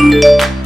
Música